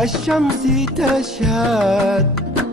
الشمس تشهد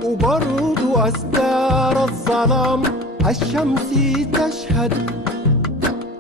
وبرضو أستار الظلام. الشمس تشهد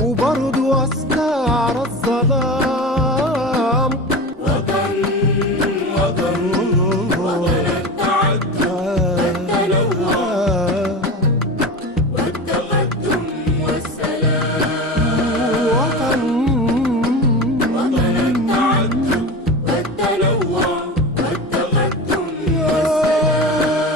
وبرضو أستار الظلام.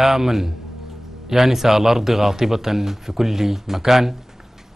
سلاما يا نساء الأرض غاطبة في كل مكان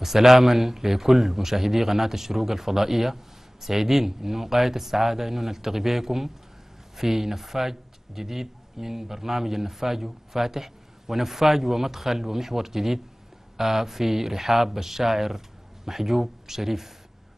وسلاما لكل مشاهدي قناة الشروق الفضائية. سعيدين إنه غاية السعادة إنه نلتقي بكم في نفاج جديد من برنامج النفاج فاتح ونفاج ومدخل ومحور جديد آه، في رحاب الشاعر محجوب شريف.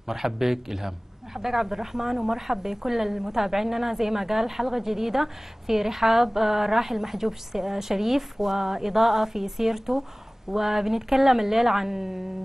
مرحب بك إلهام. مرحبا بك عبد الرحمن ومرحب بكل المتابعين لنا. زي ما قال حلقة جديدة في رحاب آه، الراحل محجوب س- آه، شريف وإضاءة في سيرته. وبنتكلم الليلة عن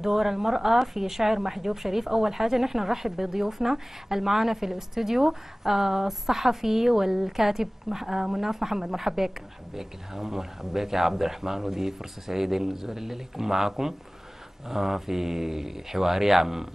دور المرأة في شعر محجوب شريف. أول حاجة نحن نرحب بضيوفنا المعانا في الاستوديو آه، الصحفي والكاتب آه، مناف محمد. مرحبا بك. مرحبا بك إلهام مرحبا بك يا عبد الرحمن. ودي فرصة سعيدة الزول الليلة يكون معاكم آه في حواري عن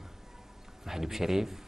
محجوب شريف.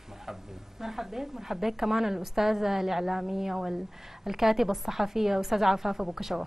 مرحبا بك. مرحبا بك كمان الأستاذة الإعلامية والكاتبة الصحفية أستاذة عفاف أبو كشوة.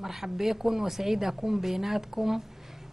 مرحب بكم وسعيد أكون بيناتكم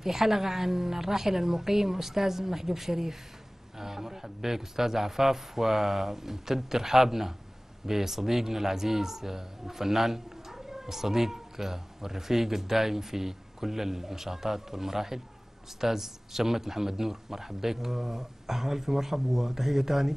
في حلقة عن الراحل المقيم أستاذ محجوب شريف. آه، مرحب بك أستاذ عفاف وامتد ترحابنا بصديقنا العزيز آه، الفنان والصديق آه، والرفيق الدائم في كل النشاطات والمراحل أستاذ شمت محمد نور. مرحب بك. ألف مرحب وتحية تاني.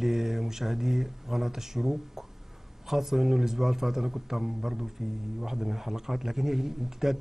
لمشاهدي قناة الشروق خاصة إنه الأسبوع اللي فات أنا كنت برضو في واحدة من الحلقات لكن هي امتداد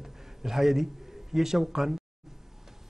للحياة دي. هي شوقا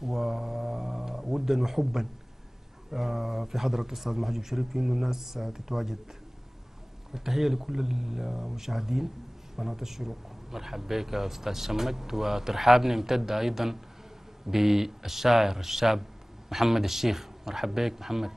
وودا وحبا آه، في حضرة الأستاذ محجوب شريف في إنه الناس تتواجد. التحية لكل المشاهدين قناة الشروق. مرحب بك أستاذ شمت وترحابنا امتد أيضا بالشاعر الشاب محمد الشيخ. مرحب بك محمد.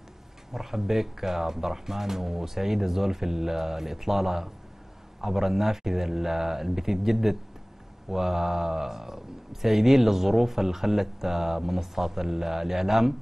مرحب بك عبد الرحمن وسعيد الزول في ال- الإطلالة عبر النافذة ال- اللي بتتجدد وسعيدين للظروف اللي خلت آه، منصات ال- الإعلام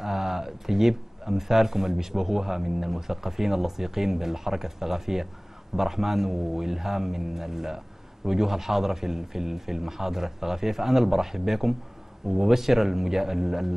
آه، تجيب أمثالكم اللي بيشبهوها من المثقفين اللصيقين بالحركة الثقافية عبد الرحمن وإلهام من ال- الوجوه الحاضرة في في ال- في المحاضر الثقافية فأنا اللي برحب بكم وببشر.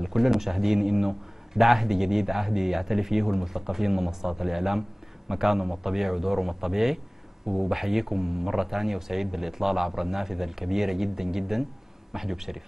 كل المشاهدين إنه ده عهد جديد عهد يعتلي فيه المثقفين منصات الإعلام مكانهم الطبيعي ودورهم الطبيعي. وبحييكم مرة ثانية وسعيد بالإطلال عبر النافذة الكبيرة جدا جدا. محجوب شريف.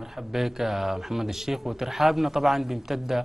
مرحب بك محمد الشيخ وترحابنا طبعا بيمتد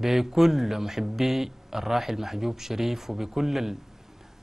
بكل محبي الراحل محجوب شريف وبكل ال-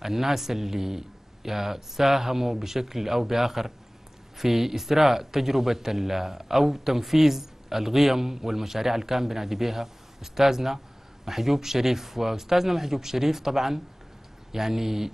الناس اللي ساهموا بشكل أو بآخر في إسراء تجربة أو تنفيذ القيم والمشاريع اللي كان بنادي بها أستاذنا محجوب شريف وأستاذنا محجوب شريف طبعا يعني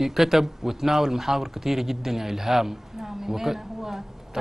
كتب وتناول محاور كثيرة جدا يا إلهام نعم وك- هو.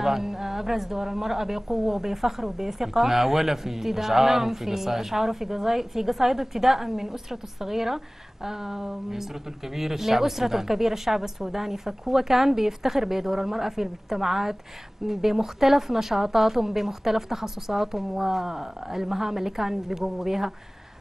كان أبرز دور المرأة بقوة وبفخر وبثقة. تناولها في ابتداء أشعاره نعم في قصائد أشعاره في في قصائده ابتداء من أسرته الصغيرة. آم، لأسرته الكبيرة الشعب السوداني. الكبيرة الشعب السوداني. فهو كان بيفتخر بدور المرأة في المجتمعات بمختلف نشاطاتهم بمختلف تخصصاتهم والمهام اللي كان بيقوموا بها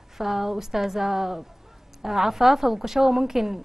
فأستاذة عفاف أبو كشوة ممكن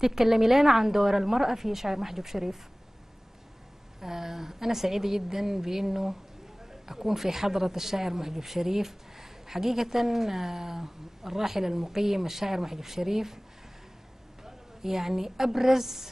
تتكلمي لنا عن دور المرأة في شعر محجوب شريف. أنا سعيدة جدا بأنه أكون في حضرة الشاعر محجوب شريف. حقيقة آه، الراحل المقيم الشاعر محجوب شريف يعني أبرز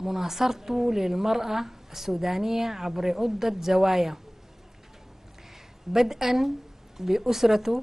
مناصرته للمرأة السودانية عبر عدة زوايا. بدءا بأسرته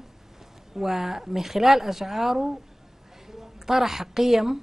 ومن خلال أشعاره طرح قيم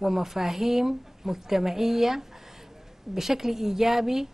ومفاهيم مجتمعية بشكل إيجابي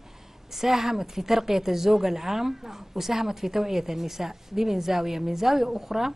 ساهمت في ترقية الزوج العام وساهمت في توعية النساء. دي من زاوية. من زاوية أخرى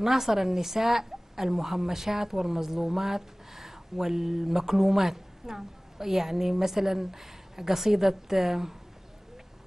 ناصر النساء المهمشات والمظلومات والمكلومات. نعم. يعني مثلا قصيدة آه،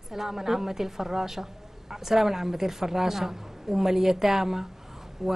سلاما عمتي الفراشة. سلام العمتي الفراشة نعم. أم اليتامى و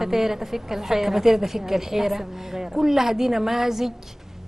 كفتيرة تفك الحيرة. كفتيرة تفك يعني الحيرة. كلها دي نماذج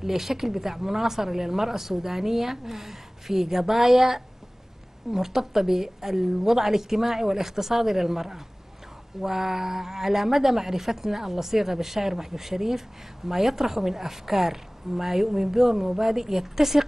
لشكل بتاع مناصرة للمرأة السودانية في قضايا مرتبطة بالوضع الاجتماعي والاقتصادي للمرأة وعلى مدى معرفتنا اللصيغة بالشاعر محجوب شريف ما يطرح من أفكار ما يؤمن به من مبادئ يتسق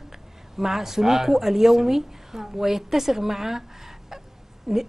مع سلوكه اليومي نعم. ويتسق مع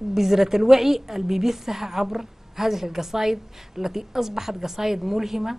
بذرة الوعي اللي بيبثها عبر هذه القصائد التي أصبحت قصائد ملهمة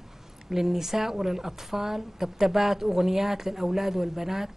للنساء وللأطفال تبتبات أغنيات للأولاد والبنات.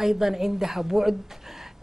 أيضا عندها بعد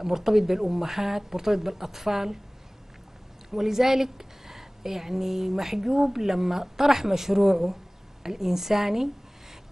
مرتبط بالأمهات مرتبط بالأطفال. ولذلك يعني محجوب لما طرح مشروعه الإنساني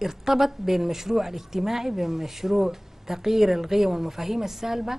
ارتبط بين المشروع الاجتماعي بين مشروع تغيير القيم والمفاهيم السالبة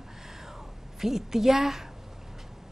في اتجاه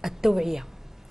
التوعية.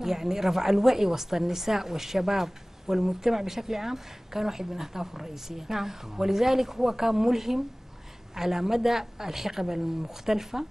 يعني رفع الوعي وسط النساء والشباب. والمجتمع بشكل عام كان واحد من أهدافه الرئيسية. نعم. ولذلك هو كان ملهم على مدى الحقب المختلفة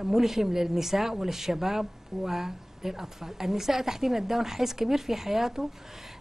ملهم للنساء وللشباب وللأطفال. النساء تحديدا اداهم حيز كبير في حياته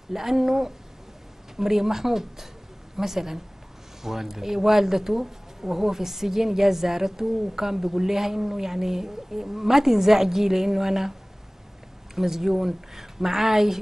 لأنه مريم محمود مثلا. والدتي والدته وهو في السجن جاء زارته وكان بيقول لها إنه يعني ما تنزعجي لأنه أنا مسجون معاي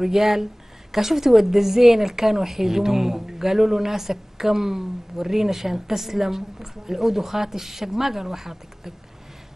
رجال. كان شفتي ود الزين اللي كانوا يحيدوهم يدموا. قالوا له ناسك كم ورينا عشان تسلم. العود خات الشق ما قالوا حاطك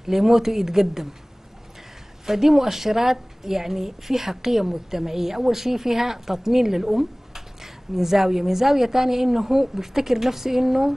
لموته يتقدم. فدي مؤشرات يعني فيها قيم مجتمعية. أول شيء فيها تطمين للأم من زاوية. من زاوية تانية إنه هو بيفتكر نفسه إنه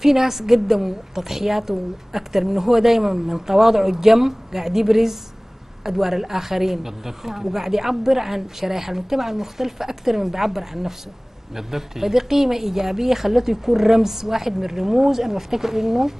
في ناس قدموا تضحياته أكثر منه هو دايما من تواضعه الجم قاعد يبرز. أدوار الآخرين. بالضبط وقاعد يعبر عن شرائح المجتمع المختلفة أكثر من بيعبر عن نفسه. بالضبط فدي قيمة إيجابية خلته يكون رمز واحد من الرموز أنا بفتكر إنه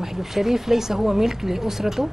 محجوب شريف ليس هو ملك لأسرته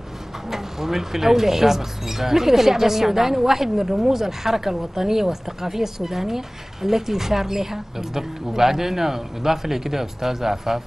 وملك أو للشعب لحزب. السوداني. ملك للشعب للجميع، السوداني نعم. واحد من رموز الحركة الوطنية والثقافية السودانية التي يشار لها. بالضبط. وبعدين إضافة لكده يا أستاذ عفاف.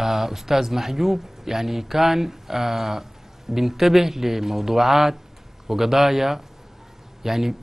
آه أستاذ محجوب يعني كان آه بينتبه لموضوعات وقضايا يعني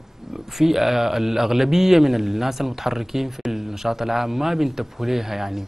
في آه الأغلبية من الناس المتحركين في النشاط العام ما بينتبهوا لها يعني.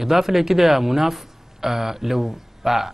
إضافة لكده يا مناف آه لو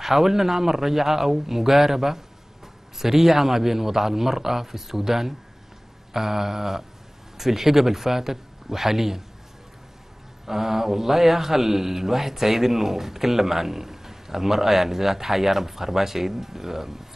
حاولنا نعمل رجعة أو مقاربة سريعة ما بين وضع المرأة في السودان آه في الحقب الفاتت وحاليا. آه والله يا أخي الواحد سعيد إنه بيتكلم عن المرأة يعني ذات حاجة أنا بفخر بها شديد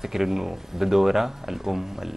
بفتكر إنه ده دورها الأم ال...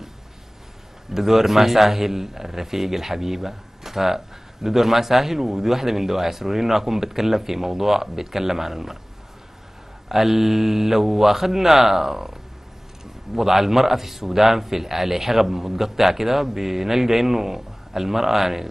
ده دور ما الرفيق. سهل الرفيق الحبيبة. فده دور ما سهل ودي واحدة من دواعي. سروري إنه أكون بتكلم في موضوع بيتكلم عن المرأة. ال... لو أخذنا وضع المرأة في السودان في على حقب متقطعة كده بنلقى إنه المرأة يعني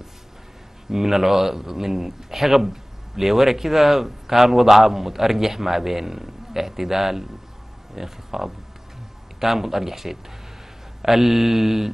من الع... من حقب لورا كده كان وضعها متأرجح ما بين اعتدال انخفاض. كان متأرجح ال...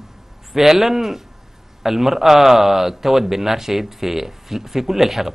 فعلا المرأة توت بالنار شديد في في, في كل الحقب.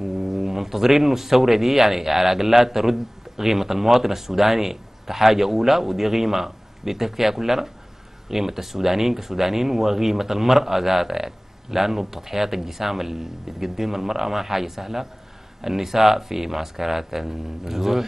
ومنتظرين إنه الثورة دي يعني على الأقل ترد قيمة المواطن السوداني كحاجة أولى ودي قيمة فيها كلنا. قيمة السودانيين كسودانيين وقيمة المرأة ذاتها يعني. لأنه التضحيات الجسام اللي بتقدمها المرأة ما حاجة سهلة. النساء في معسكرات النزوح.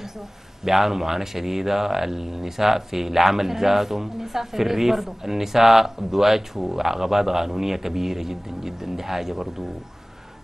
بيعانوا معاناة شديدة. النساء في العمل ذاتهم النساء في في الريف برضو. النساء بيواجهوا عقبات قانونية كبيرة جدا جدا. دي حاجة برضو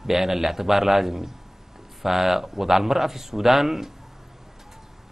بعين الاعتبار لازم. فوضع المرأة في السودان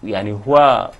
يعني هو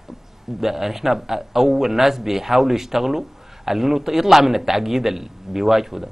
ده- إحنا أول ناس بيحاولوا يشتغلوا إنه يطلع من التعقيد اللي بيواجهه ده.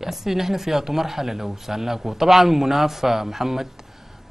يعني هسي نحن في مرحلة لو سألناك وطبعا مناف محمد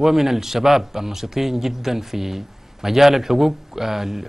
هو من الشباب النشيطين جدا في مجال الحقوق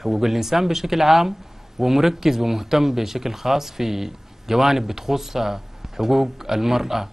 حقوق الإنسان بشكل عام ومركز ومهتم بشكل خاص في جوانب بتخص حقوق المرأة.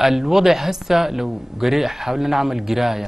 الوضع هسه لو قري حاولنا نعمل قراية.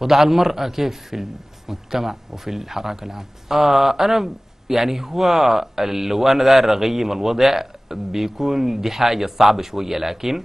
وضع المرأة كيف في المجتمع وفي الحراك العام؟ آه أنا يعني هو لو أنا داير أغيم الوضع بيكون دي حاجة صعبة شوية لكن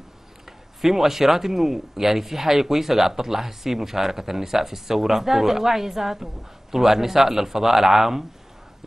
في مؤشرات إنه يعني في حاجة كويسة قاعد تطلع هسي مشاركة النساء في الثورة. ذات طلوع- الوعي ذاته. طلوع النساء للفضاء العام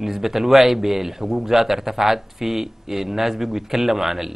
نسبة الوعي بالحقوق ذاتها ارتفعت في الناس بيقوا يتكلموا عن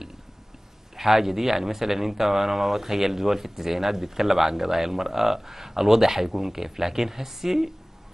الحاجة دي. يعني مثلا أنت أنا ما بتخيل زول في التسعينات بيتكلم عن قضايا المرأة الوضع حيكون كيف. لكن هسي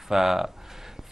ف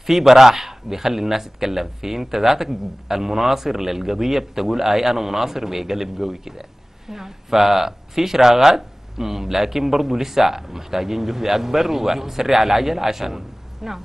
في براح بيخلي الناس تتكلم في أنت ذاتك المناصر للقضية بتقول آي أنا مناصر بقلب قوي كده. نعم. ففي اشراقات مم، لكن برضو لسه محتاجين جهد أكبر وسرع العجلة عشان نعم.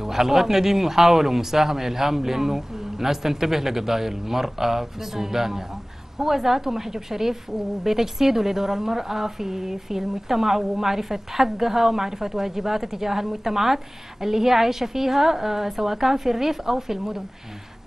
وحلقتنا دي محاولة ومساهمة إلهام لأنه الناس تنتبه لقضايا المرأة في السودان يعني. هو ذاته محجوب شريف وبتجسيده لدور المرأة في في المجتمع ومعرفة حقها ومعرفة واجباتها تجاه المجتمعات اللي هي عايشة فيها آه، سواء كان في الريف أو في المدن.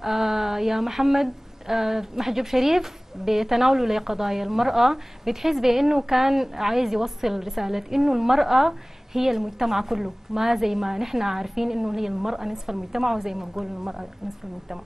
آه، يا محمد آه، محجوب شريف بتناوله لقضايا المرأة بتحس بأنه كان عايز يوصل رسالة أنه المرأة هي المجتمع كله. ما زي ما نحن عارفين أنه هي المرأة نصف المجتمع وزي ما نقول المرأة نصف المجتمع.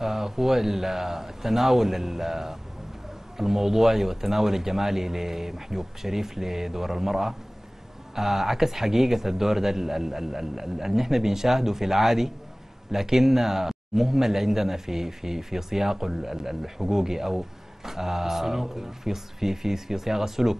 آه، هو ال- التناول ال- الموضوعي والتناول الجمالي لمحجوب شريف لدور المرأة. آه، عكس حقيقة الدور ده ال- ال- ال- ال- ال- اللي نحن بنشاهده في العادي لكن مهمل عندنا في في في سياقه ال- ال- الحقوقي أو آه، السلوك. في في في في سياق السلوك.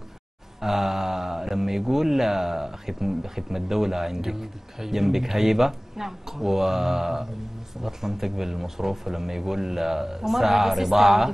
آه، لما يقول آه، ختم ختم الدولة عندك جنبك هي جنبك هيبة. نعم. وبطلة تقبل المصروف ولما يقول آه، ساعة رضاعة.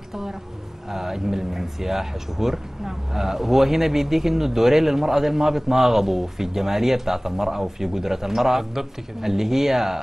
آه، أجمل من سياحة شهور. نعم. آه، هو هنا بيديك إنه الدورين للمرأة دي ما بيتناقضوا في الجمالية بتاعت المرأة وفي قدرة المرأة. بالضبط كده. اللي هي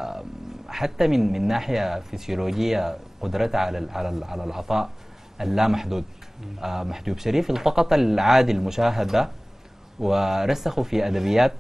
حتى من من ناحية فسيولوجية قدرتها على على على العطاء اللامحدود. محجوب شريف التقط العادي المشاهد ده ورسخوا في أدبيات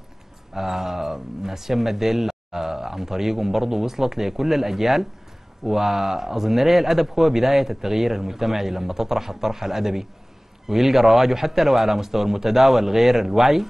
آه، ناس شم الديل آه، عن طريقهم برضه وصلت لكل الأجيال. وأظن لي الأدب هو بداية التغيير المجتمعي لما تطرح الطرح الأدبي ويلقى رواجه حتى لو على مستوى المتداول غير الوعي.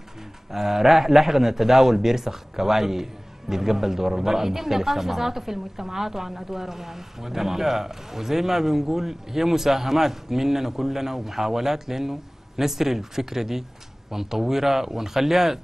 آه، لاحقا التداول بيرسخ كوعي. بيتقبل دور المرأة يتم المختلف نقاش ذاته في المجتمعات وعن أدوارهم يعني. وده وزي ما بنقول هي مساهمات مننا كلنا ومحاولات لأنه نسري الفكرة دي ونطورها ونخليها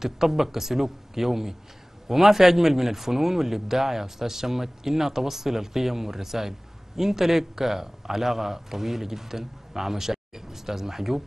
تتطبق كسلوك يومي. وما في أجمل من الفنون والإبداع يا أستاذ شمت إنها توصل القيم والرسائل. أنت لك علاقة طويلة جدا مع مشايخ أستاذ محجوب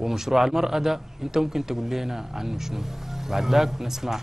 ومشروع المرأة ده أنت ممكن تقول لنا عنه شنو؟ بعد ذاك نسمع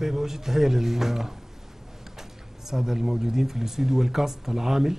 طيب أول شيء تحية للسادة الموجودين في الاستوديو والكاست العامل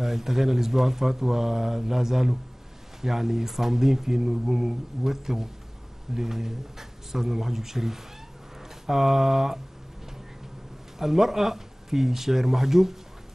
آه، التقينا الأسبوع اللي فات ولا زالوا يعني صامدين في إنه يقوموا يوثقوا لأستاذنا محجوب شريف. آه المرأة في شعر محجوب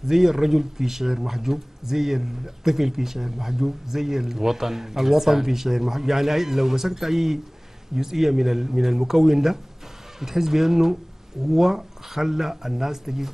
زي الرجل في شعر محجوب زي الطفل في شعر محجوب زي ال... الوطن الوطن. في شعر محجوب يعني لو مسكت أي جزئية من من المكون ده بتحس بأنه هو خلى الناس تجي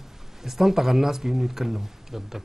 استنطق الناس في إنه يتكلموا. بالضبط.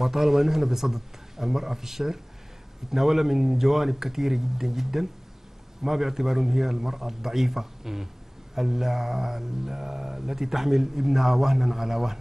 وطالما نحن بصدد المرأة في الشعر يتناولها من جوانب كثيرة جدا جدا ما باعتبار إنه هي المرأة الضعيفة التي تحمل ابنها وهنا على وهن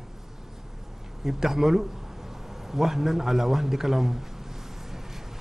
هي بتحمله وهنا على وهن دي كلام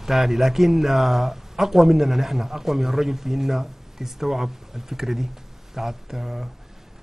تالي لكن آه، أقوى مننا نحن أقوى من الرجل في انها تستوعب الفكرة دي بتاعت آه،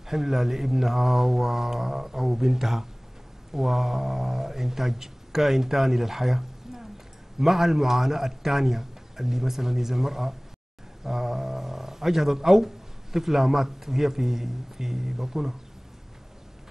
حملها لابنها و- أو بنتها وإنتاج كائن ثاني للحياه مع المعاناة الثانية اللي مثلا إذا المرأة آه، أجهضت أو طفلها مات وهي في في بطنها.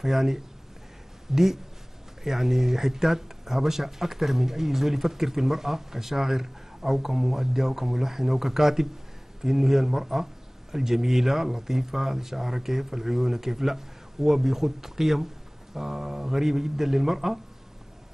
فيعني دي يعني حتات هبشة أكثر من أي زول يفكر في المرأة كشاعر أو كمؤدي أو كملحن أو ككاتب. في إنه هي المرأة الجميلة اللطيفة الشعر كيف العيون كيف. لا هو بيخط قيم آه غريبة جدا للمرأة.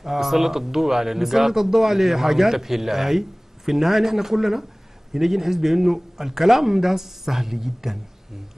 آه بيسلط الضوء على نقاط بيسلط الضوء على حاجات. أي في النهاية نحن كلنا بنجي نحس بإنه الكلام ده سهل جدا.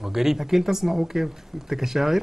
وقريب لكن تصنعه كيف؟ أنت كشاعر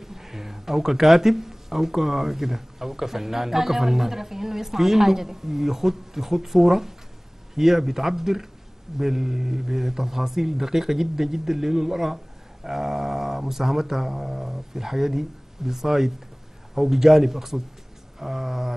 أو ككاتب أو ك- كده. أو كفنان. له كفنان. في إنه يصنع إنه دي. يخط يخط صورة هي بتعبر بتفاصيل دقيقة جدا جدا لأنه المرأة آه، مساهمتها في الحياة دي بصايد أو بجانب أقصد آه،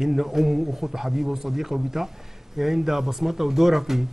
إن أم واخت وحبيبه وصديقة وبتاع هي عندها بصمتها ودورها في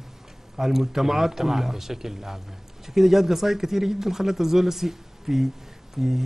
المجتمعات المجتمع كلها. بشكل عام. عشان كده جات قصايد كثيرة جدا خلت الزول في في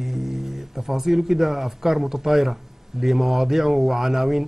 تفاصيله كده أفكار متطايرة لمواضيع وعناوين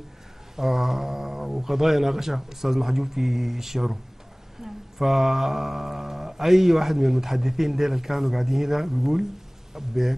آه وقضايا ناقشها أستاذ محجوب في شعره. فأي واحد من المتحدثين ديل اللي كانوا قاعدين هنا بيقول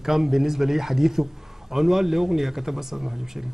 كان بالنسبة لي حديثه عنوان لأغنية كتبها أستاذ محجوب شريف.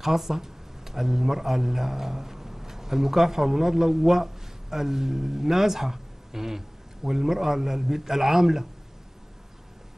خاصة المرأة ال- المكافحة والمناضلة والنازحة مم. والمرأة ال- البيت العاملة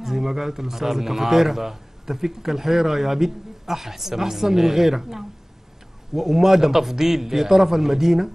زي ما قالت الكافيتيرا مناضلة. تفك الحيرة يا بيت أح- أحسن أحسن, من من غيرها. نعم وأمادم تفضيل في يعني. طرف المدينة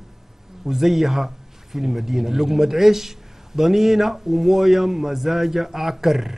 وزيها في المدينة. لقمة عيش ضنينة وموية مزاجة أعكر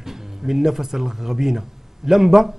من نفس الغبينة. لمبة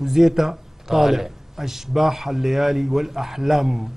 وزيتها طالع. أشباح الليالي والأحلام.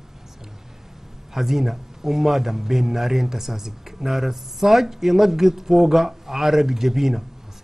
حزينة أم آدم بين نارين تساسق نار الصاج ينقط فوق عرق جبينة.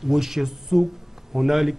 وش السوق هنالك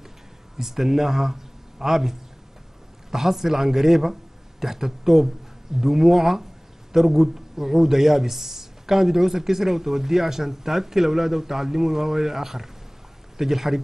يستناها عابث. تحصل عن قريبة تحت التوب دموعها ترقد عود يابس. كانت بتعوز الكسرة وتوديها عشان تأكل أولادها وتعلمهم وهو إلى آخر. تجي الحرب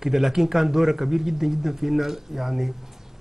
كده. لكن كان دورها كبير جدا جدا في إنها يعني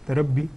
تربي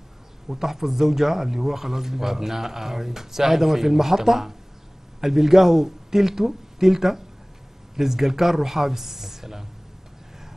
وتحفظ زوجها اللي هو خلاص وابنائها. ساهم آدم في المحطة. اللي بيلقاه تلتو تلتا رزق الكار حابس السلام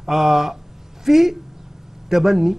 آه في تبني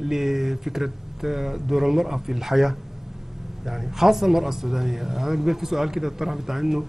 لفكرة آه، دور المرأة في الحياة. يعني خاصة المرأة السودانية. أنا قبل في سؤال كده طرح بتاع إنه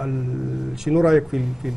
ال- شنو رأيك في ال في ال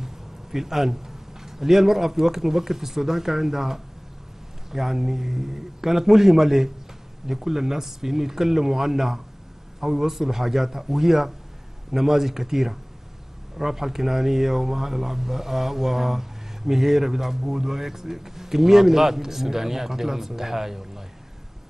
في الآن؟ اللي هي المرأة في وقت مبكر في السودان كان عندها يعني كانت ملهمة ل- لكل الناس في إنه يتكلموا عنها أو يوصلوا حاجاتها وهي نماذج كثيرة. رابحة الكنانية ومهال العباء ومهيرة بن عبود كمية من مقاتلات ال- من السودانيات المقاتلات لهم السودانية. التحايا والله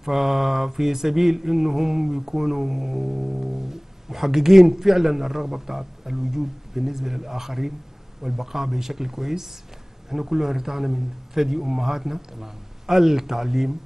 ففي سبيل إنهم يكونوا محققين فعلا الرغبة بتاعت الوجود بالنسبة للآخرين والبقاء بشكل كويس. إحنا كلنا ارتعنا من ثدي أمهاتنا. تمام. التعليم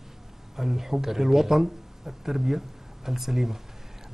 الحب التربية. للوطن التربية السليمة.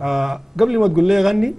آه قبل ما تقول لي غني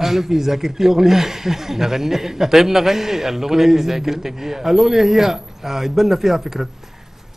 أنا في ذاكرتي أغنية. نغني؟ طيب نغني. الأغنية جداً. ذاكرتك الأغنية هي آه يتبنى فيها فكرة.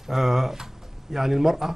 آه يعني المرأة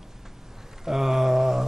آه.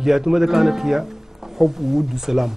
لأتو مدى كانت هي حب وود وسلام.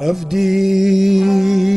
أفديك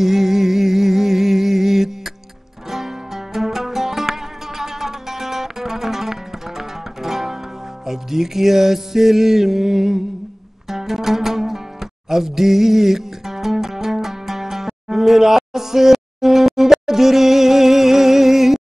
أفديك يا سلم أفديك من عصر بدري.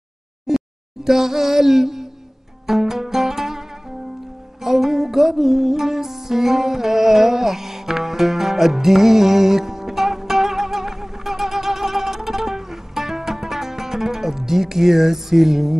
تعال أو قبل السياح أديك. أفديك يا سلم.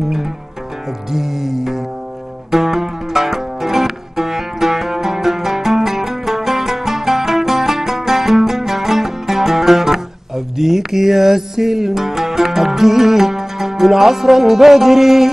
من عصر بدري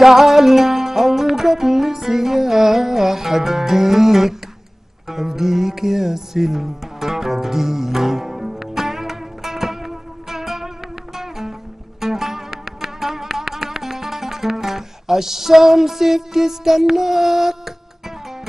تعال أو قبل سياح أديك أفديك يا سلم أفديك الشمس بتستناك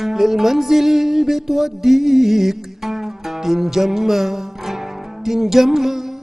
للمنزل بتوديك. تنجمع تنجمع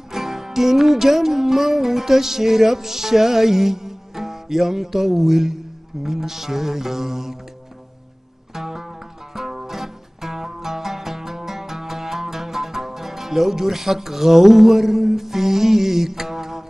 تنجمع وتشرب شاي يا مطول من شايك. لو جرحك غور فيك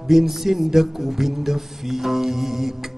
بنسندك وبندفيك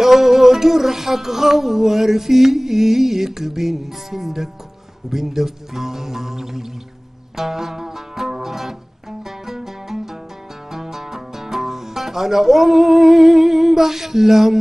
لو جرحك غور فيك بنسندك وبندفيك أنا أم بحلم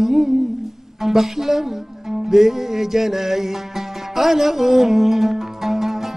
بحلم بجناي. أنا أم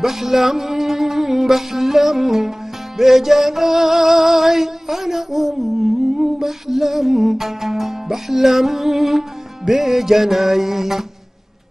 بحلم بحلم بجناي. أنا أم بحلم بحلم بجناي.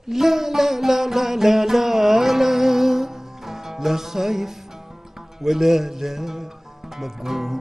لا لا لا لا لا لا لا. لا خايف ولا لا مفقود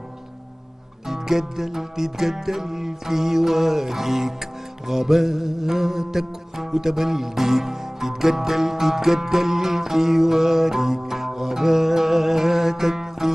تتجدل تتجدل في واديك غاباتك وتبلديك. تتجدل تتجدل في واديك غاباتك في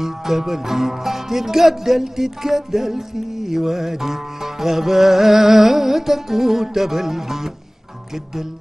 تتجدل تتجدل في واديك غاباتك وتبلديك. تتجدل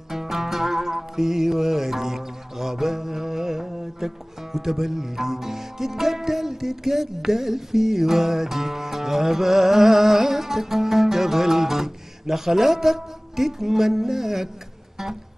في واديك غاباتك وتبلديك تتجدل تتجدل في واديك غاباتك تبلديك نخلاتك تتمناك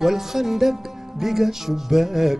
والخندق بقى شباك.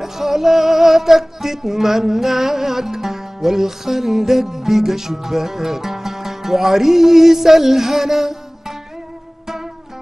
نخلاتك تتمناك والخندق بقى شباك. وعريس الهنا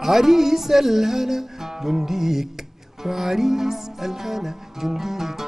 عريس الهنا جنديك. وعريس الهنا جنديك.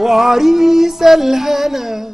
وعريس الهنا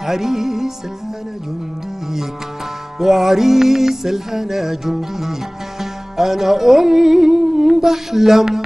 عريس الهنا جنديك. وعريس الهنا جنديك. أنا أم بحلم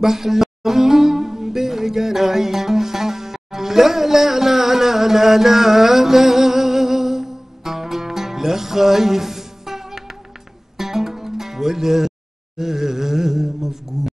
بحلم بجناي. لا لا لا لا لا لا لا, لا خايف. ولا مفقود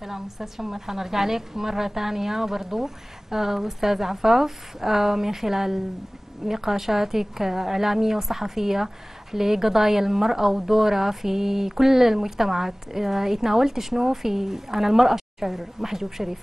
سلام أستاذ شمال حنرجع لك مرة ثانية برضو. آه، أستاذ عفاف آه، من خلال نقاشاتك آه، إعلامية وصحفية لقضايا المرأة ودورها في كل المجتمعات. آه، اتناولت شنو في عن المرأة شعر محجوب شريف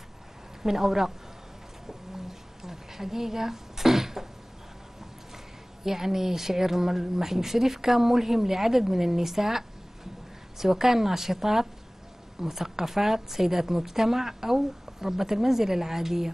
من أوراق؟ الحقيقة يعني شعر محجوب شريف كان ملهم لعدد من النساء سواء كان ناشطات مثقفات سيدات مجتمع أو ربة المنزل العادية.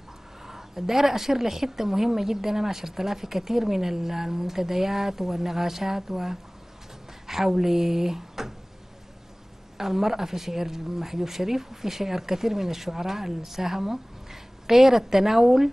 دايرة أشير لحتة مهمة جدا أنا أشرت لها في كثير من ال- المنتديات والنقاشات وحول المرأة في شعر محجوب شريف وفي شعر كثير من الشعراء اللي ساهموا. غير التناول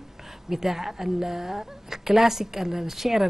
بتاع ال- الكلاسيك ال- الشعر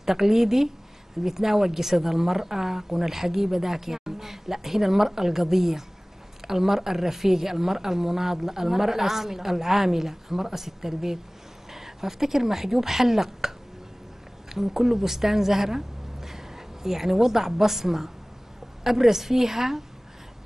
التقليدي اللي بيتناول جسد المرأة قنا الحقيبة ذاك يعني. لا هنا المرأة القضية المرأة الرفيقة المرأة المناضلة المرأة العاملة. العاملة المرأة ست البيت. فافتكر محجوب حلق من كل بستان زهرة. يعني وضع بصمة أبرز فيها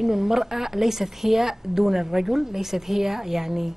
إنه المرأة ليست هي دون الرجل ليست هي يعني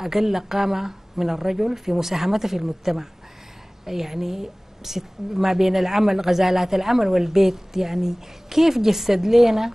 أقل قامة من الرجل في مساهمته في المجتمع. يعني ما بين العمل غزالات العمل والبيت يعني كيف جسد لنا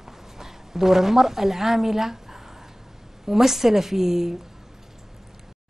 دور المرأة العاملة ممثلة في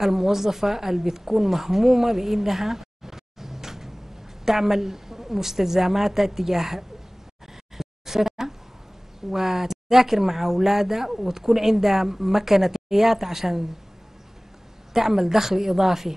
الموظفة اللي بتكون مهمومة بإنها تعمل مستلزماتها تجاه أسرتها وتذاكر مع أولادها وتكون عندها مكنة قيادة عشان تعمل دخل إضافي.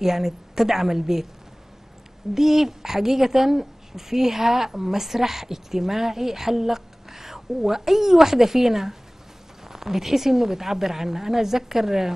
يعني تدعم البيت. دي حقيقة فيها مسرح اجتماعي حلق وأي واحدة فينا بتحس إنه بتعبر عنها. أنا أتذكر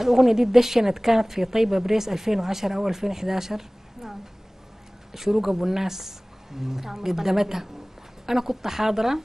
الأغنية دي اتدشنت كانت في طيبة بريس 2010 أو 2011 نعم. شروق أبو الناس نعم قدمتها. أنا كنت حاضرة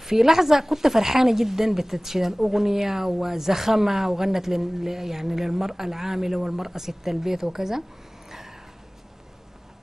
في لحظة كنت فرحانة جدا بتدشين الأغنية وزخمة وغنت لل يعني للمرأة العاملة والمرأة ست البيت وكذا.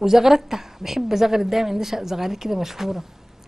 وزغرتها. بحب زغرت دايما عندي زغاريت كده مشهورة.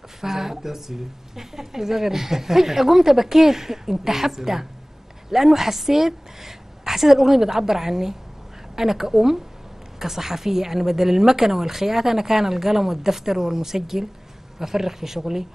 ف زغرت فجأة قمت بكيت انتحبت. لأنه حسيت حسيت الأغنية بتعبر عني. أنا كأم كصحفية يعني بدل المكنة والخياطة أنا كان القلم والدفتر والمسجل. بفرغ في شغلي.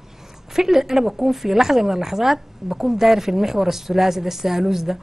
فعلا أنا بكون في لحظة من اللحظات بكون داير في المحور الثلاثي ده الثالوث ده.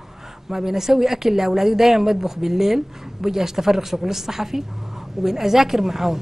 ما بين أسوي أكل لأولادي دايما بطبخ بالليل وبجي أستفرغ شغل الصحفي وبين أذاكر معاهم.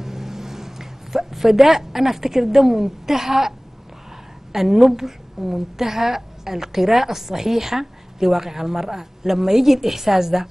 فده أنا أفتكر ده منتهى النبل ومنتهى القراءة الصحيحة لواقع المرأة. لما يجي الإحساس ده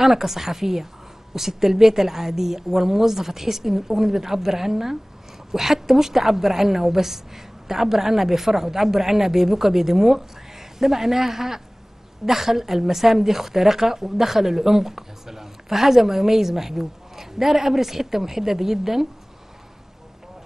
أنا كصحفية وست البيت العادية والموظفة تحس إن الأغنية بتعبر عنها وحتى مش تعبر عنها وبس. تعبر عنها بفرح وتعبر عنها ببكى بدموع ده معناها دخل المسام دي اخترقها ودخل العمق. يا سلام. فهذا ما يميز محجوب. دار أبرز حتة محددة جدا.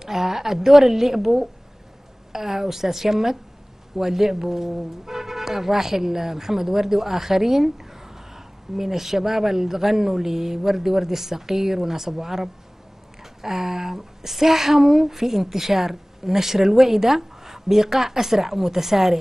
آه الدور اللي لعبه آه أستاذ شمت واللي لعبه الراحل آه، محمد وردي وآخرين من الشباب اللي غنوا لوردي وردي الصقير وناس أبو عرب. آه ساهموا في انتشار نشر الوعي ده بايقاع أسرع ومتسارع.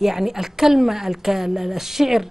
يعني الكلمة الك... الشعر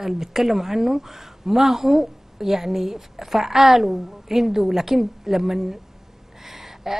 اللي بيتكلموا عنه ما هو يعني فعال وعنده لكن لما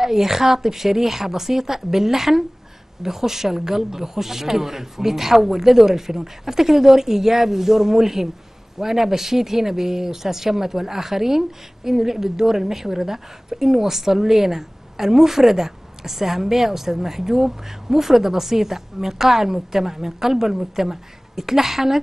يخاطب شريحة بسيطة باللحن بيخش القلب بيخش ده كده. بيتحول ده دور الفنون. أفتكر دور إيجابي ودور ملهم. وأنا بشيد هنا بأستاذ شمت والآخرين إنه لعبوا الدور المحوري ده فإنه وصلوا لنا المفردة. الساهم بها أستاذ محجوب. مفردة بسيطة من قاع المجتمع من قلب المجتمع. اتلحنت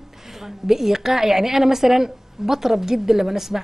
بإيقاع يعني أنا مثلا بطرب جدا لما اسمع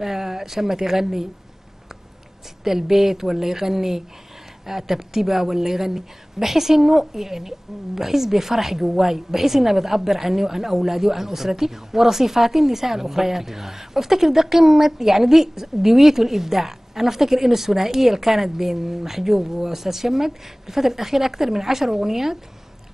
آه، شمت يغني ست البيت ولا يغني آه، تبتبة ولا يغني. بحس إنه يعني بحس بفرح جواي بحس إنها بتعبر عني وعن أولادي وعن أسرتي ورصيفات النساء الأخريات. وافتكر ده قمة يعني دي دويت الإبداع. أنا أفتكر إنه الثنائية اللي كانت بين محجوب وأستاذ شمت في الفترة الأخيرة أكثر من عشر أغنيات.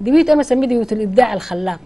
دويت أنا بسميه دويت الإبداع الخلاق.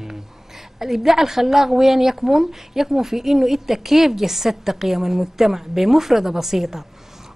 الإبداع الخلاق وين يكمن؟ يكمن في إنه أنت كيف جسدت قيم المجتمع بمفردة بسيطة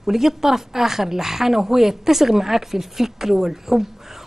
ولقيت طرف آخر لحنه وهو يتسق معاك في الفكر والحب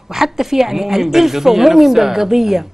وحتى في يعني الالفه ومؤمن. بالقضية.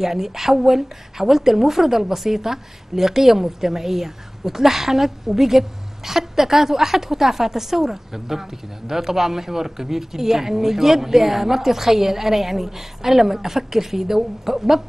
يعني حول حولت المفردة البسيطة لقيم مجتمعية وتلحنت وبقت حتى كانت أحد هتافات الثورة بالضبط كده ده طبعا محور كبير جدا يعني جد مهم. ما بتتخيل أنا يعني أنا لما أفكر في ده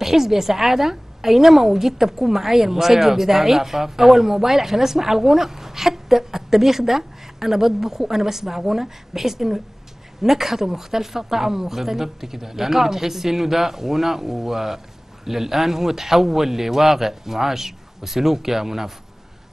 بحس بسعادة أينما وجدت بكون معايا المسجل بتاعي يعني. الموبايل عشان أسمع الغنى حتى الطبيخ ده أنا بطبخه أنا بسمع غنى بحيث إنه نكهته مختلفة طعمه مختلف بالضبط كده لأنه. بتحس إنه ده غنى وللان هو تحول لواقع معاش وسلوك يا مناف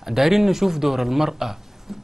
دايرين نشوف دور المرأة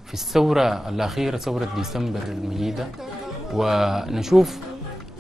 في الثورة الأخيرة ثورة ديسمبر المجيدة ونشوف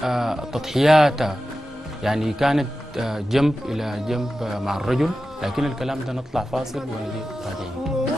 آه، تضحياتها. يعني كانت آه، جنب إلى جنب مع الرجل لكن الكلام ده نطلع فاصل ونجي راجعين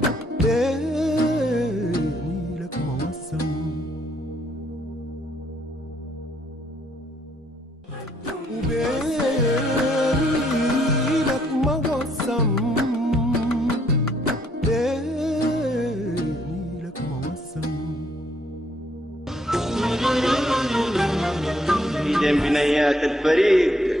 جنب بنيات الفريق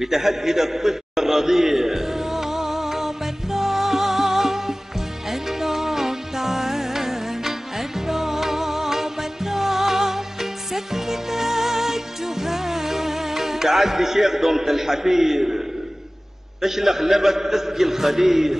بتهدد الطفل الرضيع. تعدي شيخ دومة الحفير تشلخ لبك تسقي الخدير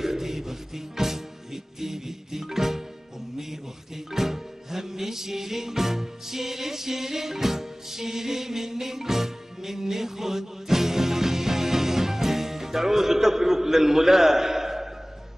تعوز تفرق للملاح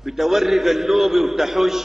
بتورق اللوب وتحش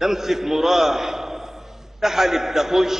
تمسك مراح تحلب تخش.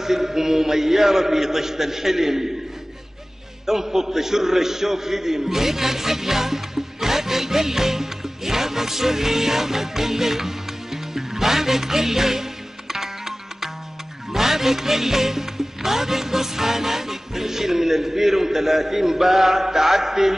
طابور تغسل هموم أيام في طشت الحلم. تنفض تشر الشوك هدم ليك الحبلة لك البلي يا ما تشري يا ما تبلي ما بتقلي ما بتقلي ما بنقص حنانك تشيل من البير 30 باع تعدل.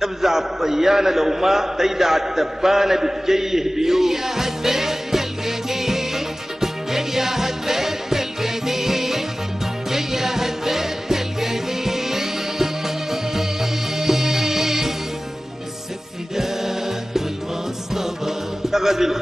تفزع الطيانة لو ما تيدع التبانة بتجيه بيوت.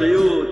الخيوط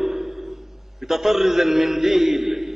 بتطرز المنديل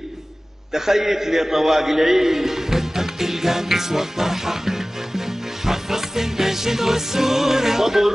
تخيط لطواق العيد رتبت القاموس والطرحة حفظت النشيد والسورة. صبر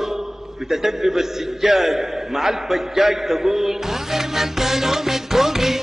بتتبب السجاد مع الفجاج تقوم. آخر ما انت نوم تقومي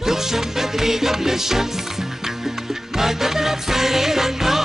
تخشم بدري قبل الشمس. ما تضرب سرير النوم.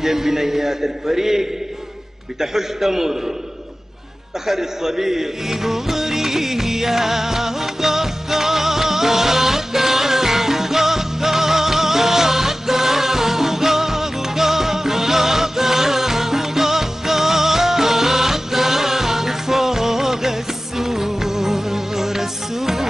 وتحديدا بنيات الفريق بتحش تمر فخر الصبيب مغريه يا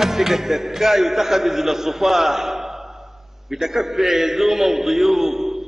عتق التكاي وتخبز للصفاح بتكفي عزومة وضيوف.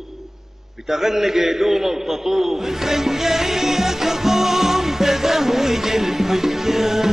بتغني قيدومه وتطوم والحجية تقوم تزهوج الحجاج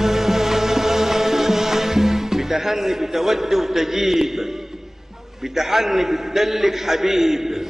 بتهني بتودي وتجيب. بتحني بتدلك حبيب.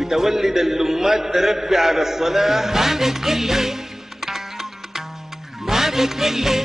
بتولد الأمات تربي على الصلاح. ما بتقلي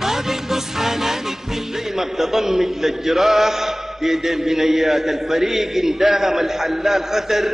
ما بنقص حنانك زي ما بتضمك للجراح بيدين بنيات الفريق انداهم الحلال خطر.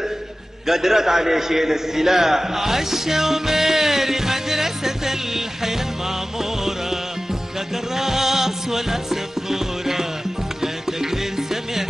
قدرت عليه شيل السلاح. عالشوميري مدرسة الحياة المعمورة. لا كراس ولا سفورة. لا تقرير سمع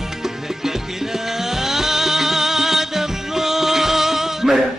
لك كلاد النور مرق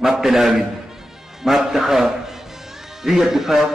ما بتلاوي ما بتخاف. هي الضفاف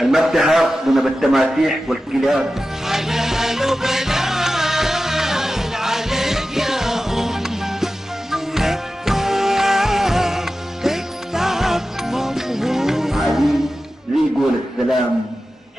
الما بتهاب ذنب التماسيح والكلاب. حلال وبلال عليك يا أم تكتب ممهور عزيز زي يقول السلام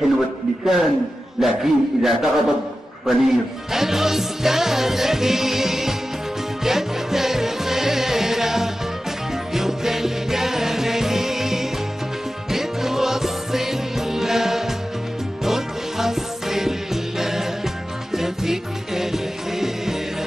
حلوة لسان لكن إذا تغضب صليب الأستاذة دي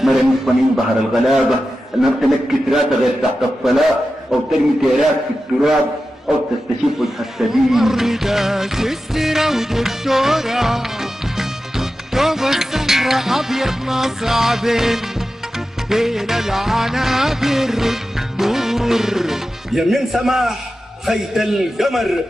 مرة نصف من ظهر الغلابة النار تنكس راسها غير تحت الصلاة أو ترمي تيرات في التراب أو تستشف وجه السبيل. سسترة ودكتورة. دوب السمرة أبيض صعبين بين العنابر نور. يمين سماح خيط القمر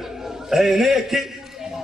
عينيك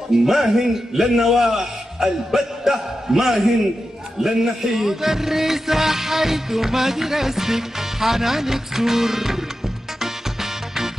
ماهن للنواح البتة ماهن للنحيب مدرسة حيث مدرستك حنانك سور.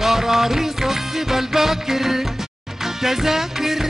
قراريص الصبا الباكر تذاكر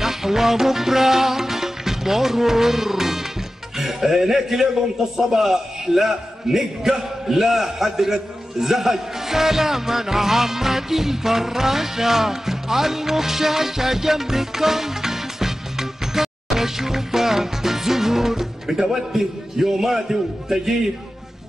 نحو بكرة مرور. عينيك لقمة الصباح لا نقة لا حدرة زهج. سلاما عمتي الفراشة المخشاشة جنبكم. أشوفها زهور بتودي يوماتي وتجيب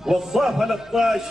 وصافة للطاش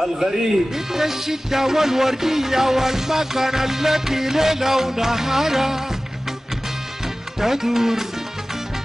الغريب مثل الشدة والوردية والمكنة التي ليلة ونهارا تدور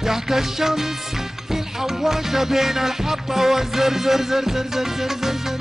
تحت الشمس في الحواشة بين الحبة والزر زر زر زر زر زر زر زر زر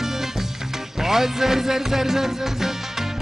والزر زر زر زر زر زر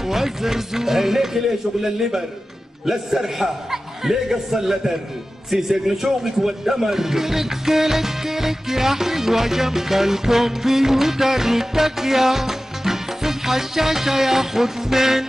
والزرزور عينيك ليه شغل اللبر للسرحة ليه قص اللتر سيسك نشوفك والدمر. كلك كلك كلك يا حلوة جنب الكمبيوتر التكية صبح الشاشة ياخد من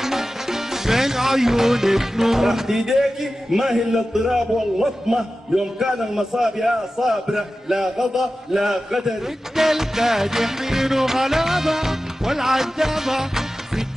من عيونك نور راحت إيديكي ما هي إلا الضراب واللطمة. يوم كان المصاب يا صابرة لا غضب لا قدر. ست الكادحين غلابة والعذابة.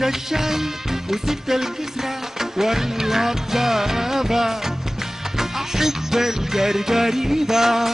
ست الشاي وست الكسرة واللبابة أحب القرقريبة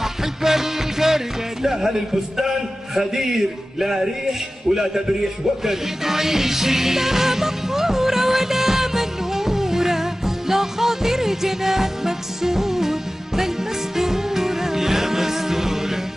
أحب القرقريبة سهل البستان خدير؟ لا ريح ولا تبريح وكل. تعيشي لا مقهورة ولا منهورة. لا خاطر جنان مكسور.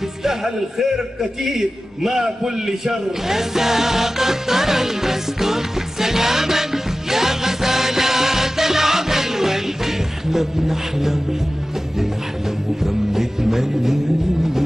تستاهل الخير كتير ما كل شر. هذا قطر المستور سلاما يا غزالات العمل والبر إحنا بنحلم بنحلم وكم نتمنى.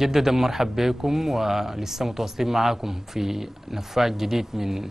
مجددا مرحب بكم ولسه متواصلين معاكم في نفاج جديد من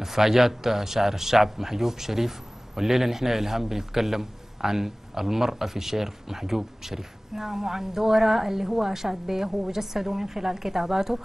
نفاجات شاعر الشعب محجوب شريف. والليلة نحن يا إلهام بنتكلم عن المرأة في شعر محجوب شريف. نعم وعن دورة اللي هو أشاد به وجسده من خلال كتاباته.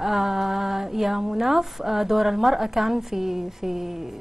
آه يا مناف آه دور المرأة كان في في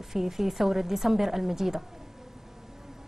في في ثورة ديسمبر المجيدة.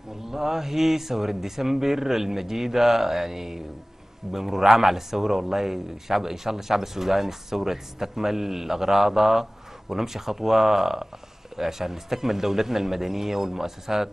والله ثورة ديسمبر المجيدة يعني بمرور عام على الثورة والله شعب إن شاء الله الشعب السوداني الثورة تستكمل أغراضها ونمشي خطوة عشان نستكمل دولتنا المدنية والمؤسسات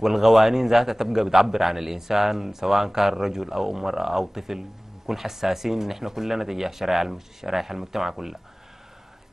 والقوانين ذاتها تبقى بتعبر عن الإنسان سواء كان رجل أو امرأة أو طفل نكون حساسين نحن كلنا تجاه المج- شرائح المجتمع كلها.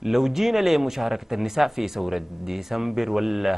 لو جينا لمشاركة النساء في ثورة ديسمبر ولا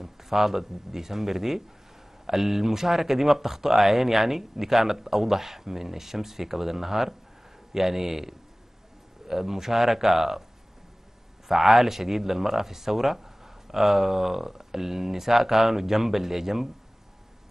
انتفاضة ديسمبر دي المشاركة دي ما بتخطئها عين يعني دي كانت أوضح من الشمس في كبد النهار. يعني مشاركة فعالة شديد للمرأة في الثورة. آه النساء كانوا جنبا لجنب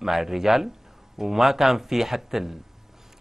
مع الرجال وما كان في حتى ال...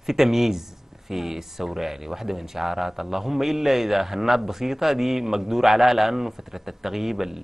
في تمييز في الثورة يعني واحدة من شعارات. اللهم إلا إذا هنات بسيطة دي مقدور عليها لأنه فترة التغييب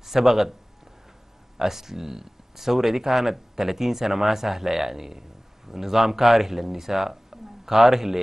سبقت أصل الثورة دي كانت 30 سنة ما سهلة يعني. نظام كاره للنساء كاره ل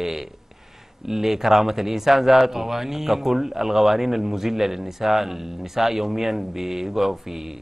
لكرامة الإنسان ذاته. قوانين. ككل القوانين المذلة للنساء. النساء يوميا بيقعوا في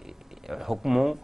حكمه.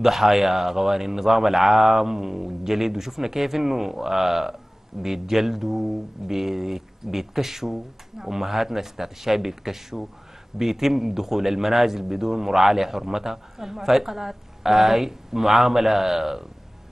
ضحايا قوانين النظام العام والجلد وشفنا كيف إنه آه بيتجلدوا بي- بيتكشوا. أمهاتنا ستات الشاي بيتكشوا. بيتم دخول المنازل بدون مراعاة لحرمتها. المعتقلات. أي معاملة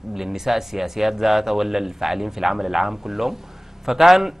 للنساء السياسيات ذاتها ولا الفاعلين في العمل العام كلهم. فكان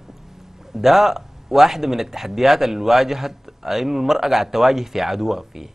ده واحدة من التحديات اللي واجهت إنه المرأة قاعد تواجه في عدوها فيه.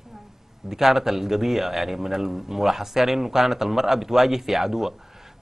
دي كانت القضية يعني من الملاحظات يعني إنه كانت المرأة بتواجه في عدوها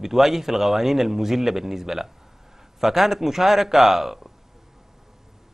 بتواجه في القوانين المذلة بالنسبة لها. فكانت مشاركة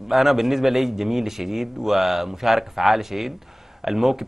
أنا بالنسبة لي جميلة شديد ومشاركة فعالة شديد. الموكب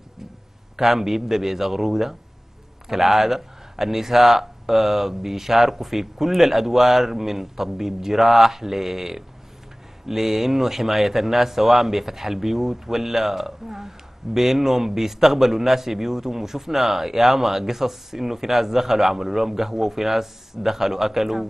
كان بيبدأ بزغرودة كالعادة. النساء آه، بيشاركوا في كل الأدوار من تطبيب جراح ل لإنه حماية الناس سواء بفتح البيوت ولا بإنهم بيستقبلوا الناس في بيوتهم. وشفنا ياما قصص إنه في ناس دخلوا عملوا لهم قهوة وفي ناس دخلوا أكلوا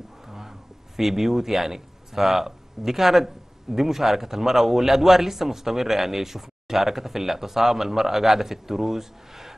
في بيوت يعني. فدي كانت دي مشاركة المرأة والأدوار لسه مستمرة. يعني شفنا مشاركتها في الاعتصام المرأة قاعدة في التروس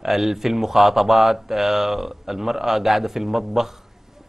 ال- في المخاطبات آه، المرأة قاعدة في المطبخ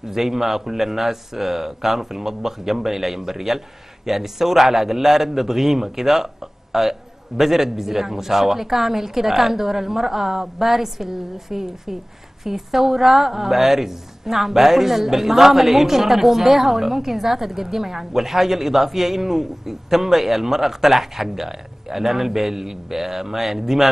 زي ما كل الناس آه، كانوا في المطبخ جنبا إلى جنب الرجال. يعني الثورة على اقلها ردت غيمة كده آه، بذرت بذره يعني مساواة. بشكل كامل كده. كان دور المرأة بارز في في في في الثورة آه، بارز. نعم بارز المهام اللي ممكن تقوم بها والممكن ذاتها تقدمها يعني. والحاجة الإضافية إنه تم المرأة اقتلعت حقها يعني. لأن نعم. الب... الب... ما يعني دي ما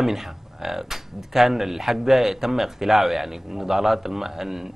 منحه آه، كان الحق ده تم اقتلاعه يعني. نضالات الم... الن-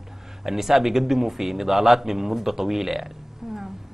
النساء بيقدموا في نضالات من مدة طويلة يعني.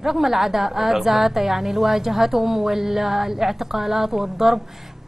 رغم العداءات ذاتها يعني اللي واجهتهم والاعتقالات والضرب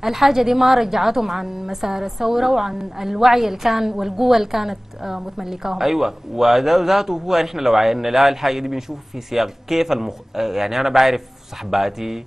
الحاجة دي ما رجعتهم عن مسار الثورة وعن الوعي اللي كان والقوة اللي كانت آه، متملكاهم. أيوه. وده ذاته هو إحنا لو عينا لا الحاجة دي بنشوف في سياق كيف المخ... آه، يعني أنا بعرف صحباتي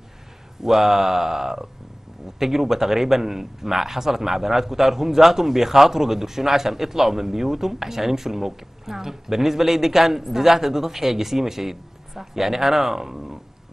و والتجربة تقريبا مع حصلت مع بنات كتار هم ذاتهم بيخاطروا قدر شنو؟ عشان يطلعوا من بيوتهم عشان يمشوا الموكب نعم. بالنسبة لي دي كان دي ذاتها دي تضحية جسيمة شديد. صح. يعني أنا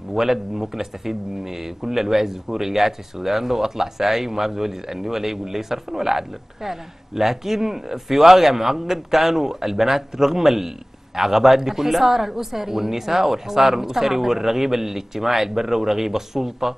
ولد ممكن أستفيد من كل الوعي الذكوري اللي قاعد في السودان ده وأطلع ساي وما بزول يسألني ولا يقول لي صرفا ولا عدلا فعلا لكن في واقع معقد كانوا البنات رغم العقبات دي كلها الحصار الأسري والنساء والحصار الأسري. والرغيب الاجتماعي البر ورغيب السلطة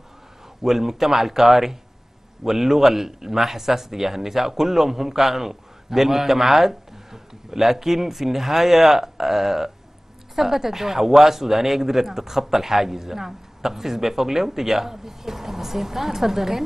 والمجتمع الكاره واللغة الما حساسه تجاه النساء كلهم هم كانوا دي. المجتمعات لكن في النهاية آه، ثبت الدور. حواء سودانيه قدرت تتخطى الحاجز. ده نعم. تقفز بفوق له تجاه حتة بسيطه اتفضلي. ممكن؟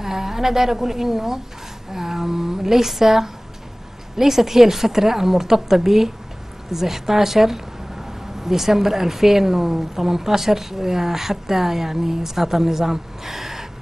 آه أنا داير أقول إنه ليس ليست هي الفترة المرتبطة ب زي 11 ديسمبر 2018 آه، حتى يعني إسقاط النظام.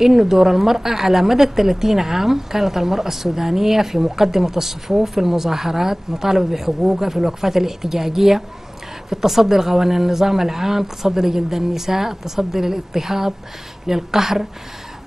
إنه دور المرأة على مدى 30 عام كانت المرأة السودانية في مقدمة الصفوف في المظاهرات مطالبة بحقوقها في الوقفات الاحتجاجية. التصدي لقوانين النظام العام التصدي لجلد النساء التصدي للاضطهاد للقهر.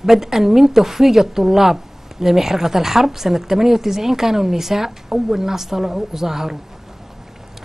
بدءا من تفويج الطلاب لمحرقة الحرب سنة 98 كانوا النساء أول ناس طلعوا وظاهروا.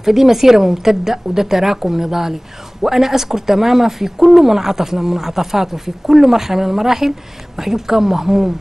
فدي مسيرة ممتدة وده تراكم نضالي. وأنا أذكر تماما في كل منعطف من المنعطفات وفي كل مرحلة من المراحل محجوب كان مهموم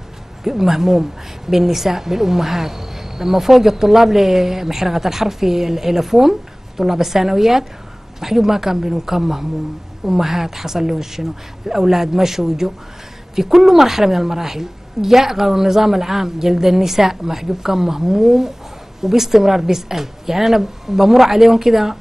مهموم بالنساء بالأمهات. لما فوج الطلاب لمحرقة الحرب في العلفون طلاب الثانويات محجوب ما كان بينهم كان مهموم. أمهات حصل لهم شنو؟ الأولاد مشوا وجو في كل مرحلة من المراحل جاء قانون النظام العام جلد النساء محجوب كان مهموم وباستمرار بيسأل. يعني أنا بمر عليهم كده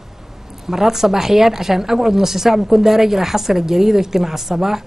مرات صباحيات عشان أقعد نص ساعة بكون داير أجري أحصل الجريدة واجتماع الصباح.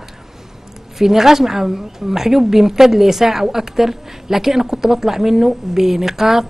في نقاش مع محجوب بيمتد لساعة أو أكثر لكن أنا كنت بطلع منه بنقاط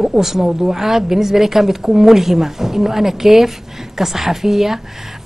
رؤوس موضوعات بالنسبة لي كان بتكون ملهمة إنه أنا كيف كصحفية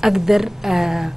أقدر آه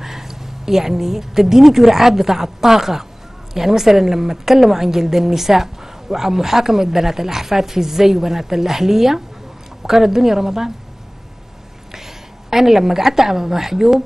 يعني تديني جرعات بتاع الطاقة. يعني مثلا لما اتكلموا عن جلد النساء وعن محاكمة بنات الأحفاد في الزي وبنات الأهلية وكانت الدنيا رمضان. أنا لما قعدت مع محجوب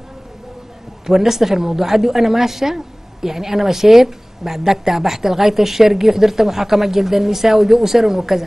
تونست في الموضوعات دي وأنا ماشية يعني أنا مشيت بعد ذاك تابعت لغاية الشرقي وحضرت محاكمة جلد النساء وجو أسر وكذا.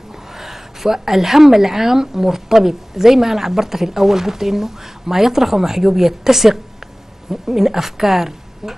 فالهم العام مرتبط. زي ما أنا عبرت في الأول قلت إنه ما يطرحه محجوب يتسق من أفكار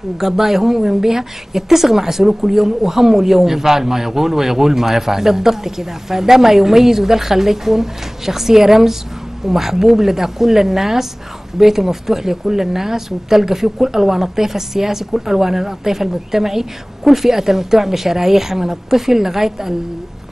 وقضايا هم مؤمن بها يتسق مع سلوكه اليومي وهمه اليومي يفعل ما يقول ويقول ما يفعل. بالضبط كده. فده ما يميز وده اللي خلاه يكون شخصية رمز ومحبوب لدى كل الناس وبيته مفتوح لكل الناس وبتلقى فيه كل ألوان الطيف السياسي كل ألوان الطيف المجتمعي كل فئة المجتمع بشرايحها من الطفل لغاية ال...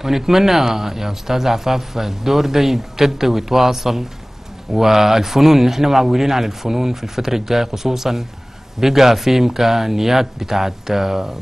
ونتمنى يا أستاذ عفاف الدور ده يمتد ويتواصل والفنون نحن معولين على الفنون في الفترة الجاية خصوصا بقى في إمكانيات بتاعت آه،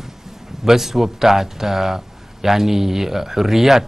بس وبتاعت آه، يعني آه، حريات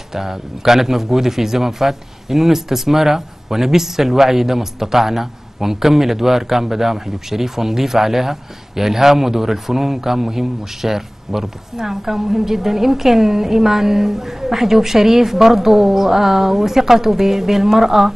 كانت مفقودة في زمن فات إنه نستثمرها ونبث الوعي ده ما استطعنا ونكمل أدوار كان بدأ محجوب شريف ونضيف عليها يا إلهام ودور الفنون كان مهم والشعر. برضه نعم كان مهم جدا. يمكن إيمان محجوب شريف برضو آه وثقته بالمرأة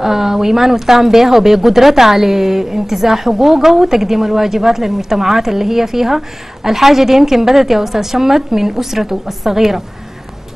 آه وإيمانه التام بها وبقدرتها على انتزاع حقوقها وتقديم الواجبات للمجتمعات اللي هي فيها. الحاجة دي يمكن بدأت يا أستاذ شمت من أسرته الصغيرة.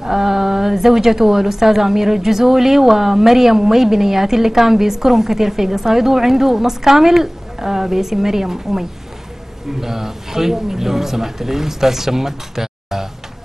آه زوجته الأستاذة أميرة الجزولي ومريم ومي بنيات اللي كان بيذكرهم كثير في قصائده وعنده نص كامل آه باسم مريم ومي طيب لو سمحت لي أستاذ شمت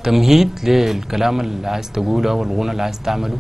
تمهيد للكلام اللي عايز تقوله أو الغنى اللي عايز تعمله.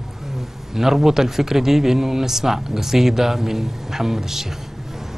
نربط الفكرة دي بإنه نسمع قصيدة من محمد الشيخ.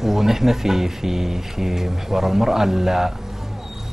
ونحن في في في محور المرأة ال-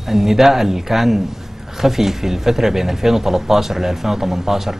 النداء اللي كان خفي في الفترة بين 2013 ل 2018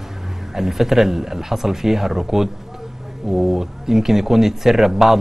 الفترة اللي حصل فيها الركود ويمكن يكون يتسرب بعض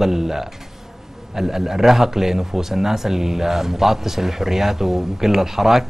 الرهق لنفوس الناس المتعطشة للحريات وقل الحراك.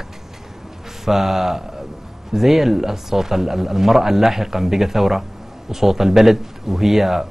فزي ال- الصوت ال- ال- المرأة اللاحقا بقى ثورة وصوت البلد وهي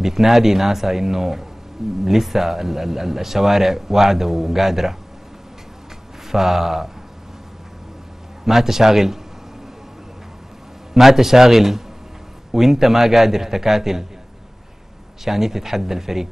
بتنادي ناسها إنه لسه ال- ال- ال- الشوارع واعدة وقادرة. ف ما تشاغل. ما تشاغل. وإنت ما قادر تكاتل. شاني تتحدى الفريق.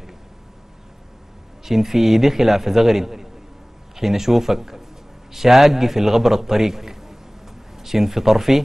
شين في إيدي خلاف زغرد حين أشوفك شاق في الغبر الطريق. شين في طرفي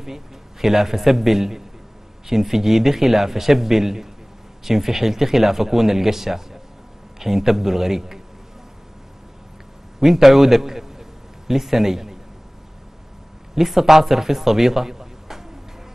خلاف سبل. شين في جيدي خلاف شبل. شين في حيلتي خلاف أكون القشة. حين تبدو الغريق. وانت عودك لسه ني لسه تعصر في الصبيطة.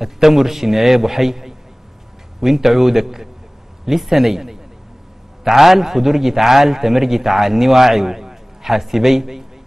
التمر شنعيب حي وانت عودك لسه ني تعال خدرجي تعال تمرجي تعال نواعي حاسبي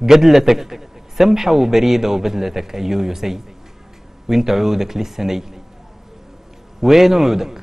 قدلتك سمحة وبريدة وبدلتك أيو يسي. وانت عودك لسه ني وين عودك؟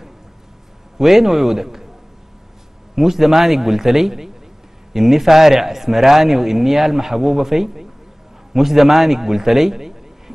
وين وعودك مش زمانك قلت لي؟ إني فارع أسمراني وإني المحبوبة في. مش زمانك قلت لي؟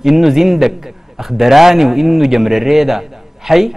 إنه زندك أخدراني وإنه جمر الريدة حي.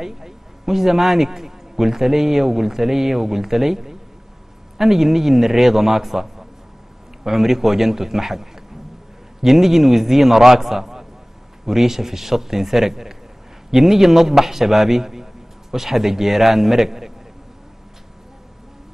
مش زمانك قلت لي وقلت لي وقلت لي؟ أنا جني جن الريضة ناقصة وعمري كوجنت واتمحك جني جن والزينة راقصة وريشة في الشط انسرق. جني جن نضبح شبابي واشحد الجيران مرق.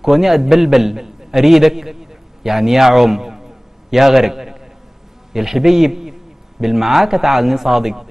كوني أتبلبل أريدك يعني يا عم يا غرق. يا الحبيب بالمعاكة تعالني صادق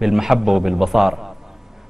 بالمحبة وبالبصارة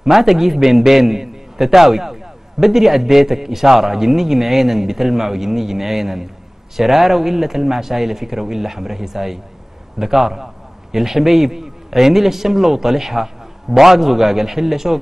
ما تقيف بين بين تتاوي بدري أديتك إشارة. جني جن عينا بتلمع وجني جن عينا. شرارة وإلا تلمع شايلة فكرة وإلا حمره ساي ذكارة. يا الحبيب عيني للشملة وطلعها ضاق زقاق الحلة شوق.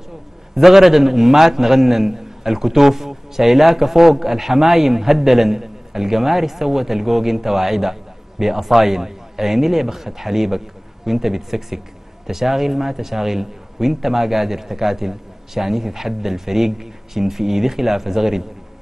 زغرد أمات نغنن. الكتوف شايلاك فوق. الحمايم هدلا القمار سوت الجوج انت واعدة بأصايل. عيني لي بخت حليبك. وإنت بتسكسك. تشاغل ما تشاغل. وإنت ما قادر تكاتل. شاني تتحدى الفريق شن في إيدي خلاف زغرد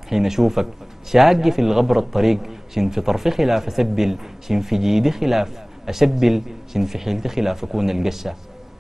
حين أشوفك شاقي في الغبر الطريق شن في طرفي خلاف أسبل شن في جيدي خلاف أشبل شن في حيلتي خلاف أكون القشة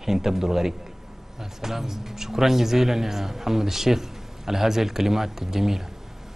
حين تبدو الغريق. يا سلام شكرا جزيلا يا محمد الشيخ على هذه الكلمات الجميلة.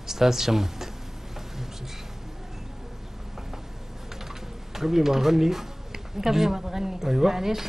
أستاذ شمت. قبل ما أغني. قبل ما تغني. أيوة. معلش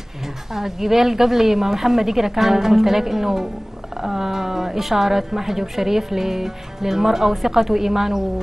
آه قبل قبل ما محمد يقرأ كان قلت لك إنه آه إشارة محجوب شريف ل- للمرأة وثقته وايمانه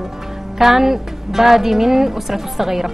كان بادي من اسرته الصغيرة.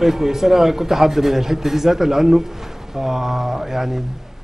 طيب كويس. أنا كنت حابب من الحتة دي ذاتها لأنه آه يعني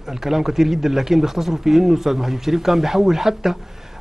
الكلام كثير جدا لكن بيختصروا في إنه أستاذ محجوب شريف كان بيحول حتى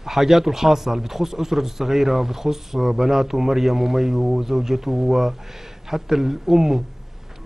حاجاته الخاصة اللي بتخص اسرته الصغيرة بتخص بناته مريم ومي وزوجته وحتى الأم.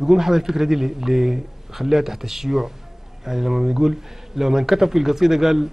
يقوم حول الفكرة دي ل- خليها تحت الشيوع. يعني لما يقول لما كتب في القصيدة قال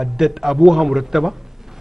أدت أبوها مرتبة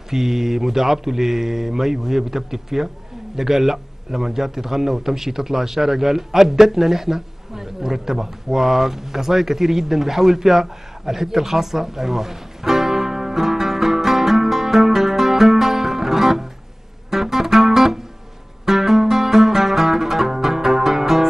في مداعبته لمي وهي بتبتب فيها. ده قال لا لما جات تتغنى وتمشي تطلع الشارع قال أدتنا نحن مرتبة. وقصايد كثير جدا بيحاول فيها الحتة الخاصة. أيوه.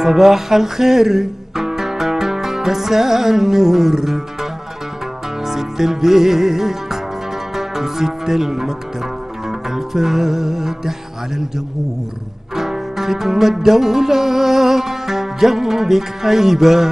صباح الخير مساء النور. ست البيت وست المكتب الفاتح على الجمهور. ختم الدولة جنبك هيبة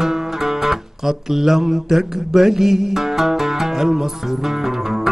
قد لم تقبلي المسرور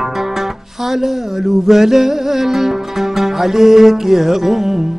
حلال بلال عليك يا أم.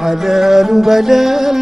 حلال بلال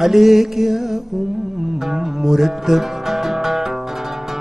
عليك يا أم مرتب.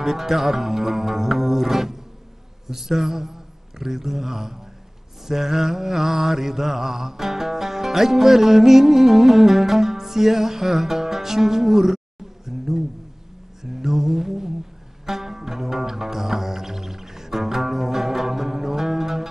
بالتعب وساعة رضاعة ساعة رضاعة أجمل من سياحة شهور النوم النوم النوم تعالي. النوم النوم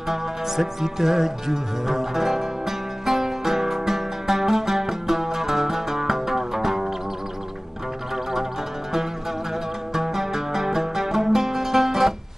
سكت الجهال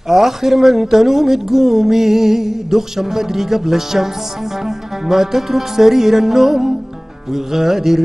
آخر من تنوم تقومي دخشم بدري قبل الشمس. ما تترك سرير النوم ويغادر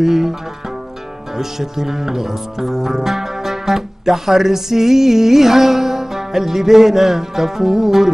عشة العصفور تحرسيها اللي بينا تفور.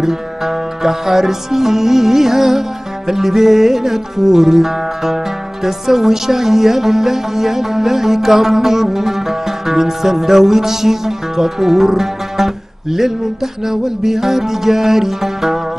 تحرسيها اللي بينا تفور. تسوي شاي يا لله يا لله كم من من سندويتش فطور. للممتحنة والبهاد جاري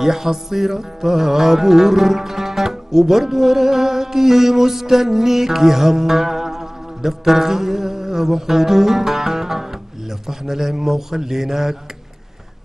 يحصر الطابور. وبرضه وراكي مستنيكي هم دفتر غياب وحضور. لفحنا العمة وخليناك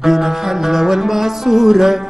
بين الحلة والمعسورة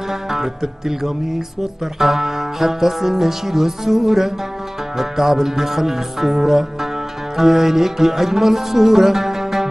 رتبت القميص والطرحة حتى النشيد والسورة والتعب اللي بيخلي الصورة في عينيك أجمل صورة.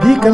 ديك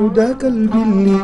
الحلية وداك البلي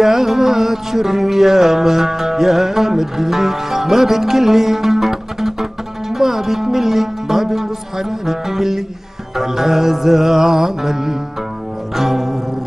يا ما تشر يا ما يا ما تدلي ما بتكلي ما بتملي ما بينقص حنانك ملي. هل هذا عمل مأجور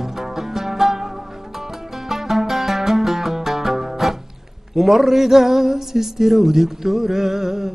ممرضة سيسترة ودكتورة.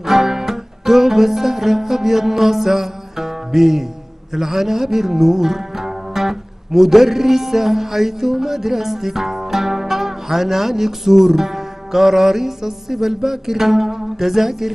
توب الزهرة أبيض ناصع بالعنابر نور. مدرسة حيث مدرستك. حنانك سور كراريس الصبا الباكر. تذاكر.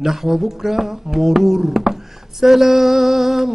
نحو بكرة مرور. سلام.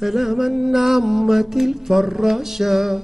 سلام النعمة الفراشة.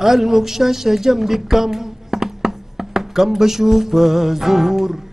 المكشاشة جنبي كم؟ كم بشوف زهور.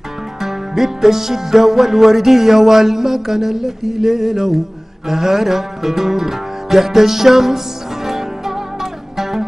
بنت الشدة والوردية والمكنة التي ليلة نهارها تدور تحت الشمس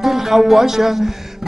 في الحواشة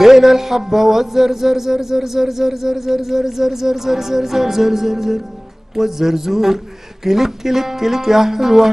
بين الحبة والزرزر زر زر زر زر زر زر زر زر زر زر زر زر زر زر زر والزرزور كليك كليك كليك يا حلوة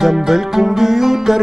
جنب الكمبيوتر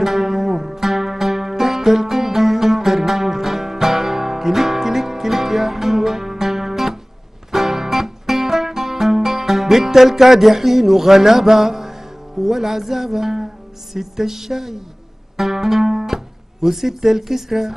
مت الكادحين غلبة والعذابة ست الشاي وست الكسرى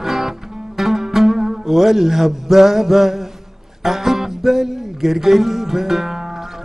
والهبابة. أحب القرقريبة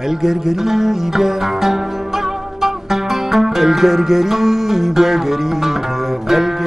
القرقريبة القرقريبة قريبة الجرجريبة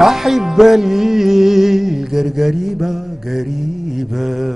أحب لي جرجريبة جريبة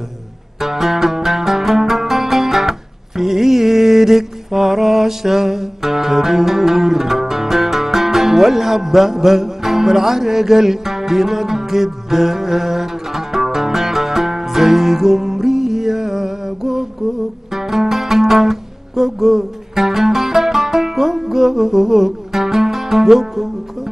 في إيدك فراشة تدور والهبابة من عرجل بينجد داك زي جمرية جوجو جوجو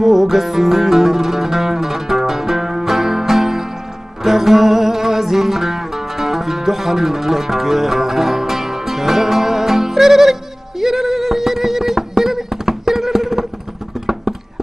فوق السور تغازي في الضحى منقع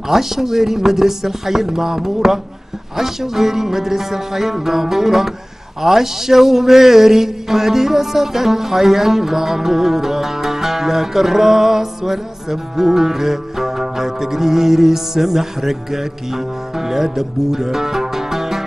عالشواري مدرسة الحي المعمورة عالشواري مدرسة الحي المعمورة عالشواري مدرسة الحي المعمورة. لا كراس ولا سبورة لا تقدير السمح رقاكي لا دبورة.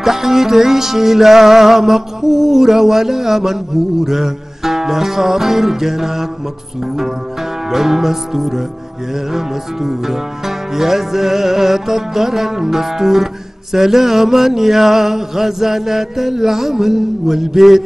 تحية عيشي لا مقهورة ولا منبورة. لا خاطر جناك مكسور بل مستورة يا مستورة. يا ذات الضرر المستور. سلاما يا غزالة العمل والبيت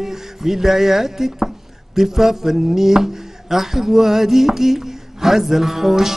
ولاياتك ضفاف النيل. أحب واديكي هذا الحوش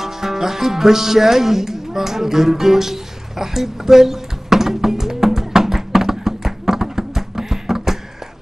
أحب الشاي مع القرقوش أحب ال...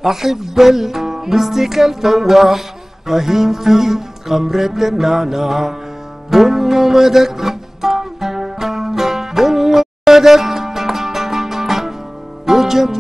أحب المستك الفواح أهيم في خمرة النعناع. بن مدك بن مدك.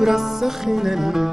مرسخنا.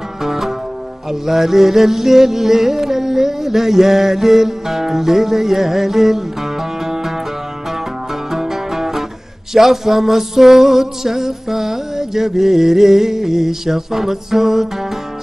الله ليلة الليلة الليلة يا ليل الليلة يا ليل. شافا مصوت شافا جبيري شافا مصوت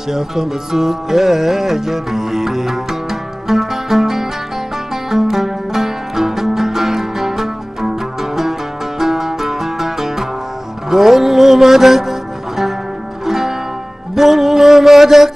شافا مصوت يا جبيري قول مدد مدك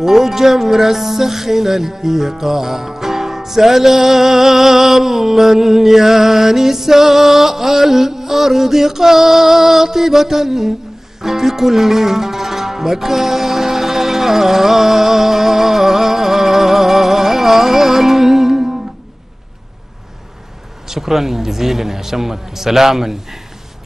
وجمر السخن الإيقاع. سلاما يا نساء الأرض قاطبة في كل مكان. شكرا جزيلا يا شمت. وسلاما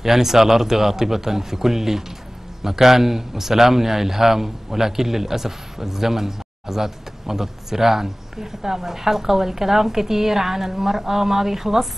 يا نساء الأرض غاطبة في كل مكان وسلاما يا إلهام ولكن للأسف الزمن لحظات مضت سراعا في ختام الحلقة والكلام كثير عن المرأة ما بيخلص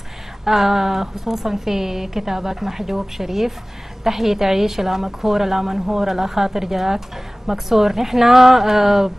آه، خصوصا في كتابات محجوب شريف. تحية تعيش لا مقهورة لا منهورة لا خاطر جاك. مكسور نحن آه،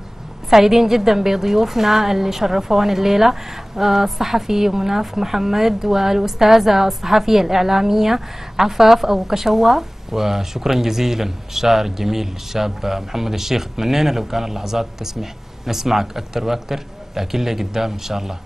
سعيدين جدا بضيوفنا اللي شرفونا الليلة. آه، الصحفي مناف محمد والأستاذة الصحفية الإعلامية عفاف أو كشوة وشكرا جزيلا الشاعر الجميل الشاب محمد الشيخ. تمنينا لو كان اللحظات تسمح نسمعك أكثر وأكثر لكن لي قدام إن شاء الله.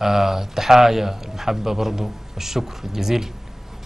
آه تحايا المحبة برضو والشكر الجزيل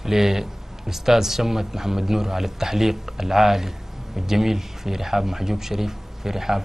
للأستاذ شمت محمد نور على التحليق العالي والجميل في رحاب محجوب شريف في رحاب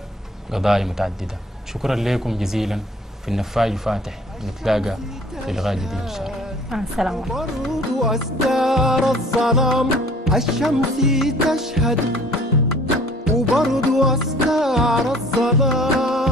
قضايا متعددة. شكرا لكم جزيلا. في النفاج فاتح نتلاقى في لقاء جديد إن شاء الله. مع السلامة. الشمس تشهد وبرضو أستار الظلام